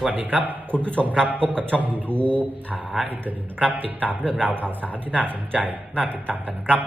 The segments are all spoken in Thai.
สวัสดีครับ คุณผู้ชมครับพบกับช่อง YouTube ถาอินเตอร์นิวนะครับ ติดตามเรื่องราวข่าวสารที่น่าสนใจ น่าติดตามกันนะครับ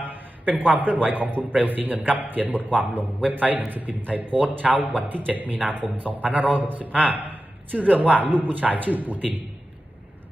เป็นความเคลื่อนไหวของคุณเปลวสีเงินครับ เขียนบทความลงเว็บไซต์หนังสือพิมพ์ไทยโพสต์เช้าวันที่ 7 มีนาคม 2565 ชื่อเรื่องว่าลูกผู้ชายชื่อปูติน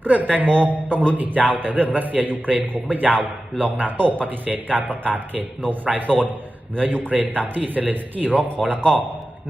เรื่องแตงโมต้องลุ้นอีกยาว แต่เรื่องรัสเซียยูเครนคงไม่ยาวรองนาโต้ปฏิเสธการประกาศเขตโนฟรายโซนเหนือยูเครนตามที่เซเลนสกี้ร้องขอแล้วก็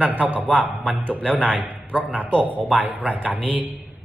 นั่นเท่ากับว่ามันจบแล้วนาย เพราะนาโต้ขอบายรายการนี้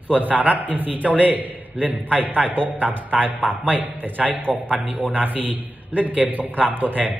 ส่วนสหรัฐอินทรีเจ้าเล่เล่นไพ่ใต้โต๊ะตามสไตล์ปากไม่ แต่ใช้กองพันนีโอนาซี เล่นเกมสงครามตัวแทน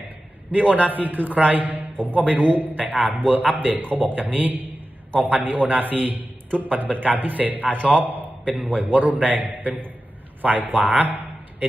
นีโอนาซีคือใคร ผมก็ไม่รู้แต่อ่านเวอร์อัปเดตเขาบอกอย่างนี้ กองพันนีโอนาซี ชุดปฏิบัติการพิเศษอาชอปเป็นหน่วยหัวรุนแรง เป็นฝ่ายขวา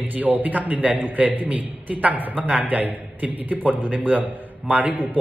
NGO พิทักษ์ดินแดนยูเครนที่มีที่ตั้งสำนักงานใหญ่ถิ่นอิทธิพลอยู่ในเมืองมาริอูโป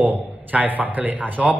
ชายฝั่งทะเลอาชอป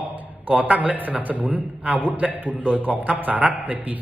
ก่อตั้งและสนับสนุนอาวุธและทุนโดยกองทัพสหรัฐในปี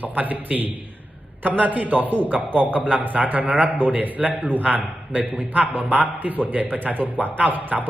2014 ทำหน้าที่ต่อสู้กับกองกำลังสาธารณรัฐโดเนสและลูฮานในภูมิภาคดอนบาสที่ส่วนใหญ่ประชาชนกว่า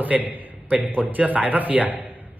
93%เป็นคนเชื้อสายรัสเซีย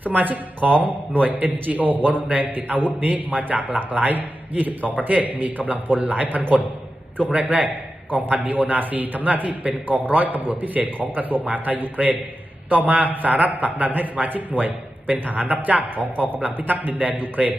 สมาชิกของหน่วย NGO หัวรุนแรงติดอาวุธนี้มาจากหลากหลาย 22 ประเทศมีกำลังพลหลายพันคน ช่วงแรก ๆ กองพันนีโอนาซีทำหน้าที่เป็นกองร้อยตำรวจพิเศษของกระทรวงมหาดไทยยูเครน ต่อมาสหรัฐผลักดันให้สมาชิกหน่วย เป็นทหารรับจ้างของกองกำลังพิทักษ์ดินแดนยูเครน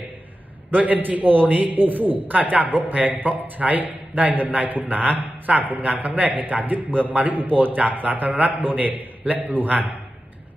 โดย NGO นี้อู้ฟู่ค่าจ้างรบแพงเพราะใช้ได้เงินนายทุนหนา สร้างผลงานครั้งแรกในการยึดเมืองมาริอูโปจากสาธารณรัฐโดเนตและลูฮาน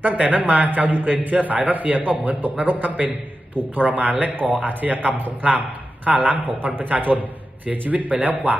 ตั้งแต่นั้นมาชาวยูเครนเชื้อสายรัสเซียก็เหมือนตกนรกทั้งเป็นถูกทรมานและก่ออาชญากรรมสงครามฆ่าล้างเผ่าพันธุ์ประชาชนเสียชีวิตไปแล้วกว่า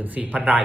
14,000 ราย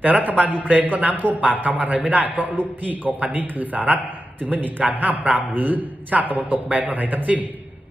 แต่รัฐบาลยูเครนก็น้ำท่วมปากทำอะไรไม่ได้ เพราะลูกพี่กองพันนี้คือสหรัฐ จึงไม่มีการห้ามปรามหรือชาติตะวันตกแบนอะไรทั้งสิ้น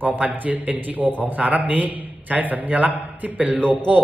กองพัน NGO ของสหรัฐนี้ ใช้สัญลักษณ์ที่เป็นโลโก้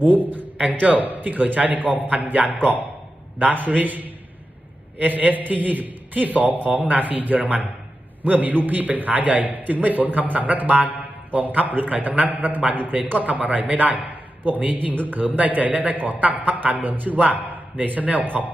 บูฟแองเจลที่เคยใช้ในกองพันยานเกราะดัชริช SS ที่ 20 ที่ 2 ของนาซีเยอรมัน เมื่อมีลูกพี่เป็นขาใหญ่ จึงไม่สนคำสั่งรัฐบาลกองทัพหรือใครทั้งนั้น รัฐบาลยูเครนก็ทำอะไรไม่ได้ พวกนี้ยิ่งฮึกเหิมได้ใจและได้ก่อตั้งพรรคการเมืองชื่อว่า National Cop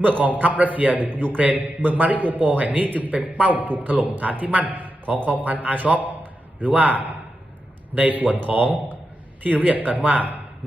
เมื่อกองทัพรัสเซียบุกยูเครน เมืองมาริโอโปแห่งนี้จึงเป็นเป้าถูกถล่มฐานที่มั่นของกองพันอาชอปหรือว่าในส่วนของที่เรียกกันว่า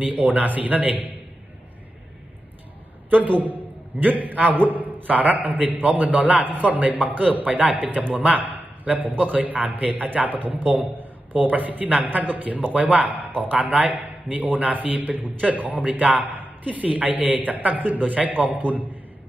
นีโอนาซีนั่นเอง จนถูกยึดอาวุธสหรัฐอังกฤษพร้อมเงินดอลลาร์ที่ซ่อนในบังเกอร์ไปได้เป็นจำนวนมาก และผมก็เคยอ่านเพจอาจารย์ปฐมพงศ์ พประสิทธินันท่านก็เขียนบอกไว้ว่าก่อการร้ายนีโอนาซีเป็นหุ่นเชิดของอเมริกาที่ CIA จัดตั้งขึ้นโดยใช้กองทุน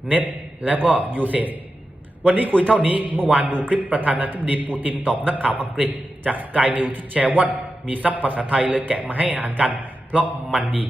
เน็ตแล้วก็ยูเซฟวันนี้คุยเท่านี้เมื่อวานดูคลิปประธานาธิบดีปูตินตอบนักข่าวอังกฤษ จากสกายนิวที่แชร์ว่ามีซับภาษาไทยเลยแกะมาให้อ่านกัน เพราะมันดี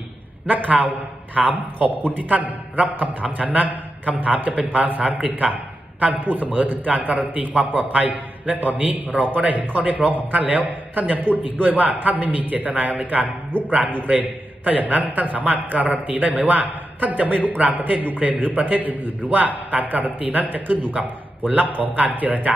นักข่าวถามขอบคุณที่ท่านรับคำถามฉันนะคำถามจะเป็นภาษาอังกฤษค่ะ ท่านพูดเสมอถึงการการันตีความปลอดภัย และตอนนี้เราก็ได้เห็นข้อเรียกร้องของท่านแล้ว ท่านยังพูดอีกด้วยว่าท่านไม่มีเจตนาในการรุกรานยูเครน ถ้าอย่างนั้นท่านสามารถการันตีได้ไหมว่า ท่านจะไม่รุกรานประเทศยูเครน หรือประเทศอื่น ๆ หรือว่าการการันตีนั้นจะขึ้นอยู่กับผลลัพธ์ของการเจรจา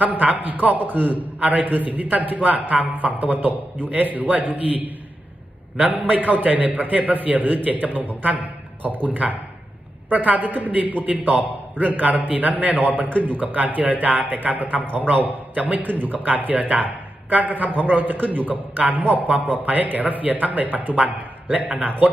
คำถามอีกข้อก็คืออะไรคือสิ่งที่ท่านคิดว่าทางฝั่งตะวันตก US หรือว่า UE นั้นไม่เข้าใจในประเทศรัสเซียหรือเจตจำนงของท่านขอบคุณค่ะ ประธานาธิบดีปูตินตอบ เรื่องการันตีนั้นแน่นอนมันขึ้นอยู่กับการเจรจา แต่การกระทำของเราจะไม่ขึ้นอยู่กับการเจรจา การกระทำของเราจะขึ้นอยู่กับการมอบความปลอดภัยให้แก่รัสเซียทั้งในปัจจุบัน และอนาคต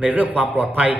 ในเรื่องความปลอดภัย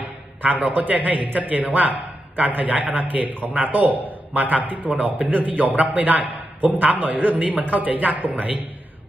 ทางเราก็แจ้งให้เห็นชัดเจนนะว่า การขยายอาณาเขตของนาโตมาทางทิศตะวันออกเป็นเรื่องที่ยอมรับไม่ได้ ผมถามหน่อยเรื่องนี้มันเข้าใจยากตรงไหน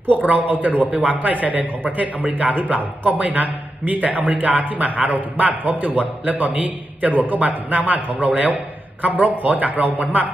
พวกเราเอาจรวดไปวางใกล้ชายแดนของประเทศอเมริกาหรือเปล่า ก็ไม่นะ มีแต่อเมริกาที่มาหาเราถึงบ้านพร้อมจรวด และตอนนี้จรวดก็มาถึงหน้าบ้านของเราแล้วคำร้องขอจากเรามันมาก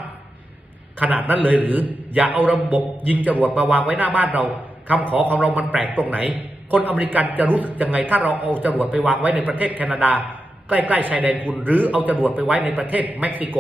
ขนาดนั้นเลยหรือ อย่าเอาระบบยิงจรวดมาวางไว้หน้าบ้านเราคำขอของเรามันแปลกตรงไหน คนอเมริกันจะรู้สึกยังไงถ้าเราเอาจรวดไปวางไว้ในประเทศแคนาดา ใกล้ๆชายแดนคุณ หรือเอาจรวดไปไว้ในประเทศเม็กซิโก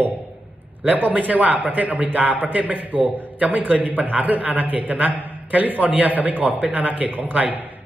แล้วก็ไม่ใช่ว่าประเทศอเมริกาประเทศเม็กซิโก จะไม่เคยมีปัญหาเรื่องอาณาเขตกันนะ แคลิฟอร์เนียสมัยก่อนเป็นอาณาเขตของใคร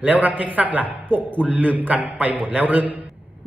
แล้วรัฐเท็กซัสล่ะ พวกคุณลืมกันไปหมดแล้วหรือ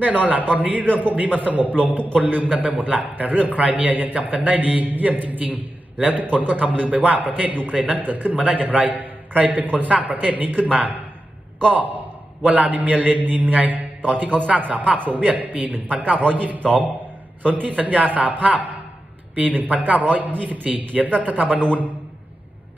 แน่นอนล่ะตอนนี้เรื่องพวกนี้มันสงบลงทุกคนลืมกันไปหมดละแต่เรื่องไครเมียยังจำกันได้ดีเยี่ยมจริง ๆ แล้วทุกคนก็ทำลืมไปว่าประเทศยูเครนนั้นเกิดขึ้นมาได้อย่างไร ใครเป็นคนสร้างประเทศนี้ขึ้นมา ก็วลาดิเมียร์เลนินไง ตอนที่เขาสร้างสหภาพโซเวียตปี 1922 สนธิสัญญาสหภาพปี 1924 เขียนรัฐธรรมนูญ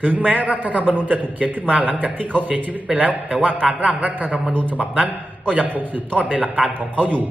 ถึงแม้รัฐธรรมนูญจะถูกเขียนขึ้นมาหลังจากที่เขาเสียชีวิตไปแล้ว แต่ว่าการร่างรัฐธรรมนูญฉบับนั้น ก็ยังคงสืบทอดในหลักการของเขาอยู่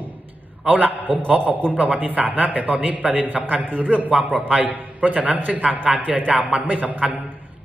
เอาละผมขอขอบคุณประวัติศาสตร์นะ แต่ตอนนี้ประเด็นสำคัญคือเรื่องความปลอดภัย เพราะฉะนั้นเส้นทางการเจรจามันไม่สำคัญ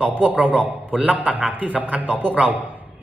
ต่อพวกเราหรอกผลลัพธ์ต่างหากที่สำคัญต่อพวกเรา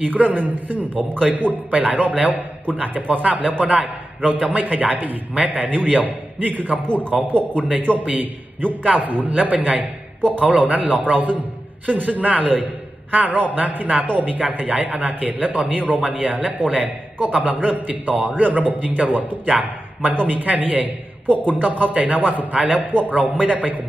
อีกเรื่องหนึ่งซึ่งผมเคยพูดไปหลายรอบแล้ว คุณอาจจะพอทราบแล้วก็ได้ เราจะไม่ขยายไปอีกแม้แต่นิ้วเดียว นี่คือคำพูดของพวกคุณในช่วงปียุค 90 แล้วเป็นไง พวกเขาเหล่านั้นหลอกเราซึ่ง ซึ่งซึ่งหน้าเลย 5 รอบนะที่นาโตมีการขยายอาณาเขต และตอนนี้โรมาเนียและโปแลนด์ก็กำลังเริ่มติดต่อเรื่องระบบยิงจรวดทุกอย่าง มันก็มีแค่นี้เอง พวกคุณต้องเข้าใจนะว่าสุดท้ายแล้วพวกเราไม่ได้ไปข่ม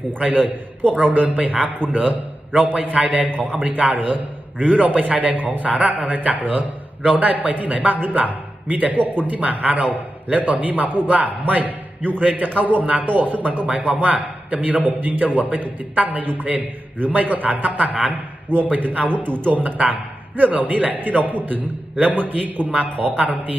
ขู่ใครเลย พวกเราเดินไปหาคุณเหรอเราไปชายแดนของอเมริกาเหรอหรือเราไปชายแดนของสหรัฐอาณาจักรเหรอเราได้ไปที่ไหนบ้างหรือเปล่ามีแต่พวกคุณที่มาหาเรา แล้วตอนนี้มาพูดว่าไม่ ยูเครนจะเข้าร่วมนาโต้ซึ่งมันก็หมายความว่าจะมีระบบยิงจรวดไปถูกติดตั้งในยูเครน หรือไม่ก็ฐานทัพทหาร รวมไปถึงอาวุธจู่โจมต่างๆ เรื่องเหล่านี้แหละที่เราพูดถึง แล้วเมื่อกี้คุณมาขอการันตี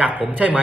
จากผมใช่ไหม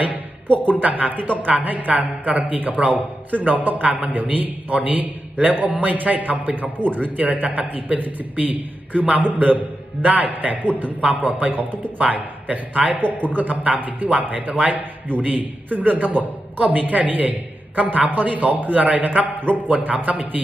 พวกคุณต่างหากที่ต้องการให้การการันตีกับเรา ซึ่งเราต้องการมันเดี๋ยวนี้ ตอนนี้แล้วก็ไม่ใช่ทำเป็นคำพูด หรือเจรจากันอีกเป็นสิบสิบปี คือมามุกเดิมได้แต่พูดถึงความปลอดภัยของทุก ๆ ฝ่าย แต่สุดท้ายพวกคุณก็ทำตามสิ่งที่วางแผนกันไว้อยู่ดี ซึ่งเรื่องทั้งหมด ก็มีแค่นี้เองคำถามข้อที่ 2 คืออะไรนะครับ รบกวนถามซ้ำอีกที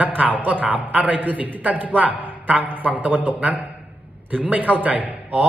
นักข่าวก็ถามอะไรคือสิ่งที่ท่านคิดว่าทางฝั่งตะวันตกนั้น ถึงไม่เข้าใจ อ๋อ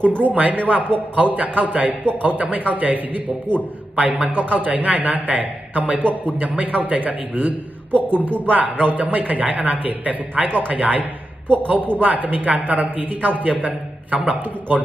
คุณรู้ไหมไม่ว่าพวกเขาจะเข้าใจ พวกเขาจะไม่เข้าใจสิ่งที่ผมพูด ไปมันก็เข้าใจง่ายนะ แต่ทำไมพวกคุณยังไม่เข้าใจกันอีกหรือ พวกคุณพูดว่าเราจะไม่ขยายอาณาเขตแต่สุดท้ายก็ขยาย พวกเขาพูดว่าจะมีการการันตีที่เท่าเทียมกันสำหรับทุกๆคน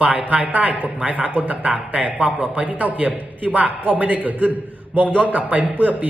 ฝ่ายภายใต้กฎหมายสากลต่างๆ แต่ความปลอดภัยที่เท่าเทียมที่ว่าก็ไม่ได้เกิดขึ้น มองย้อนกลับไปเมื่อปี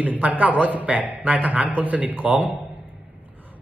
1918 นายทหารคนสนิทของ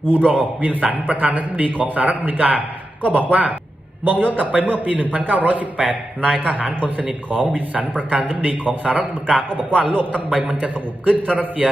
วูดรอว์วินสันประธานาธิบดีของสหรัฐอเมริกา ก็บอกว่ามองย้อนกลับไปเมื่อปี 1918 นายทหารคนสนิทของวินสันประธานาธิบดีของสหรัฐอเมริกาก็บอกว่าโลกทั้งใบมันจะสงบขึ้นถ้ารัสเซีย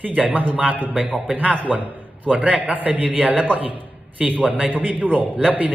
ที่ใหญ่มหึมาถูกแบ่งออกเป็น 5 ส่วน ส่วนแรกรัสไซบีเรีย แล้วก็อีก 4 ส่วนในทวีปยุโรป แล้วปี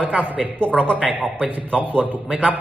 1991 พวกเราก็แตกออกเป็น 12 ส่วนถูกไหมครับ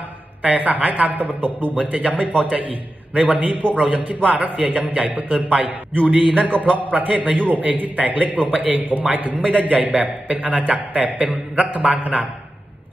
แต่สหายทางตะวันตกดูเหมือนจะยังไม่พอใจอีก ในวันนี้พวกเรายังคิดว่ารัสเซียยังใหญ่เกินไป อยู่ดีนั่นก็เพราะประเทศในยุโรปเองที่แตกเล็กลงไปเอง ผมหมายถึงไม่ได้ใหญ่แบบเป็นอาณาจักรแต่เป็นรัฐบาลขนาด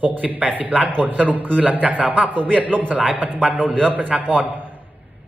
60-80 ล้านคนสรุปคือหลังจากสหภาพโซเวียตล่มสลายปัจจุบันเราเหลือประชากร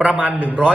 ประมาณ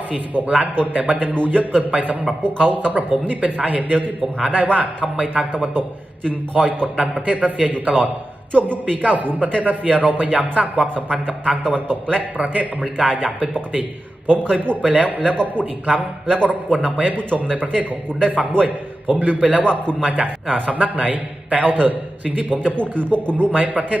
146 ล้านคน แต่มันยังดูเยอะเกินไปสำหรับพวกเขาสำหรับผมนี่เป็นสาเหตุเดียวที่ผมหาได้ว่าทำไมทางตะวันตก จึงคอยกดดันประเทศรัสเซียอยู่ตลอด ช่วงยุคปี 90 ประเทศรัสเซียเราพยายามสร้างความสัมพันธ์กับทางตะวันตก และประเทศอเมริกาอย่างเป็นปกติ ผมเคยพูดไปแล้ว แล้วก็พูดอีกครั้ง แล้วก็รบกวนนำไปให้ผู้ชมในประเทศของคุณได้ฟังด้วย ผมลืมไปแล้วว่าคุณมาจากสำนักไหน แต่เอาเถอะ สิ่งที่ผมจะพูดคือพวกคุณรู้ไหมประเทศ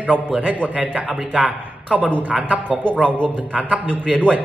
เราเปิดให้ตัวแทนจากอเมริกา เข้ามาดูฐานทัพของพวกเรารวมถึงฐานทัพนิวเคลียร์ด้วย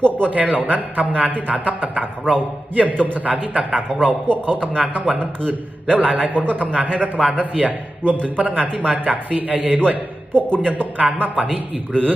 พวกตัวแทนเหล่านั้นทำงานที่ฐานทัพต่างๆ ของเรา เยี่ยมชมสถานที่ต่างๆ ของเรา พวกเขาทำงานทั้งวันทั้งคืน แล้วหลายๆ คนก็ทำงานให้รัฐบาลรัสเซีย รวมถึงพนักงานที่มาจาก CIA ด้วย พวกคุณยังต้องการมากกว่านี้อีกหรือ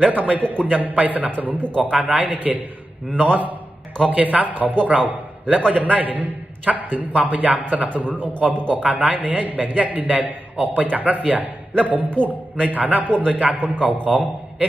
แล้วทำไมพวกคุณยังไปสนับสนุนผู้ก่อการร้ายในเขตนอร์ทคอเคซัสของพวกเรา แล้วก็ยังได้เห็นชัดถึงความพยายามสนับสนุนองค์กรผู้ก่อการร้ายในให้แบ่งแยกดินแดนออกไปจากรัสเซีย และผมพูดในฐานะผู้อำนวยการคนเก่าของ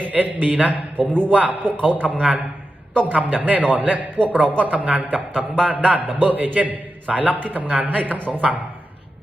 FSB นะ ผมรู้ว่าพวกเขาทำงานต้องทำอย่างแน่นอน และพวกเราก็ทำงานกับทางบ้านด้าน Double Agent สายลับที่ทำงานให้ทั้งสองฝั่ง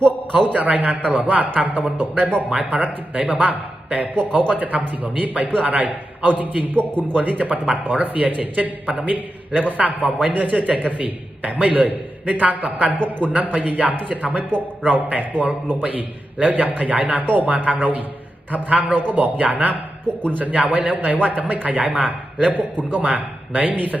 พวกเขาจะรายงานตลอดว่าทางตะวันตกได้มอบหมายภารกิจไหนมาบ้าง แต่พวกเขาก็จะทำสิ่งเหล่านี้ไปเพื่ออะไร เอาจริง ๆ พวกคุณควรที่จะปฏิบัติต่อรัสเซียเช่นเช่นพันธมิตร แล้วก็สร้างความไว้เนื้อเชื่อใจกันสิแต่ไม่เลย ในทางกลับกันพวกคุณนั้นพยายามที่จะทำให้พวกเราแตกตัวลงไปอีก แล้วยังขยายนาโต้มาทางเราอีกทางทางเราก็บอกอย่านะ พวกคุณสัญญาไว้แล้วไงว่าจะไม่ขยายมา แล้วพวกคุณก็มา ไหนมีสั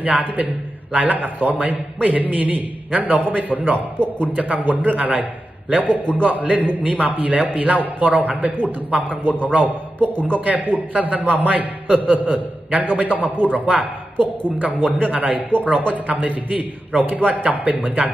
ญญาที่เป็นลายลักษณ์อักษรไหม ไม่เห็นมีนี่ งั้นเราก็ไม่สนหรอก พวกคุณจะกังวลเรื่องอะไร แล้วพวกคุณก็เล่นมุกนี้มาปีแล้วปีเล่า พอเราหันไปพูดถึงความกังวลของเรา พวกคุณก็แค่พูดสั้นๆว่าไม่เฮ้องั้นก็ไม่ต้องมาพูดหรอกว่า พวกคุณกังวลเรื่องอะไร พวกเราก็จะทำในสิ่งที่เราคิดว่าจำเป็นเหมือนกัน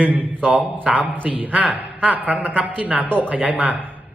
1 2 3 4 5 5 ครั้งนะครับ ที่นาโต้ขยายมา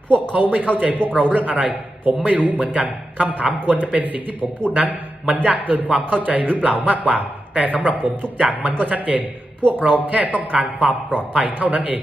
พวกเขาไม่เข้าใจพวกเราเรื่องอะไร ผมไม่รู้เหมือนกันคำถามควรจะเป็นสิ่งที่ผมพูดนั้น มันยากเกินความเข้าใจหรือเปล่ามากกว่า แต่สำหรับผมทุกอย่างมันก็ชัดเจน พวกเราแค่ต้องการความปลอดภัยเท่านั้นเอง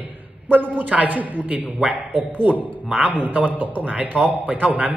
เมื่อลูกผู้ชายชื่อปูตินแหวกอกพูด หมาหมู่ตะวันตกก็หงายท้องไปเท่านั้น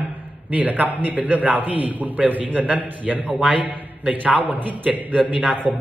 นี่แหละครับนี่เป็นเรื่องราวที่คุณเปลวสีเงินนั้นเขียนเอาไว้ ในเช้าวันที่ 7 เดือนมีนาคม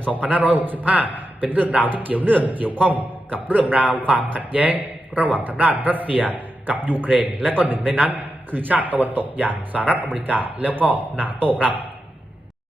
2565 เป็นเรื่องราวที่เกี่ยวเนื่องเกี่ยวข้องกับเรื่องราวความขัดแย้ง ระหว่างทางด้านรัสเซีย กับยูเครน และก็หนึ่งในนั้น คือชาติตะวันตกอย่างสหรัฐอเมริกาแล้วก็นาโต้ครับ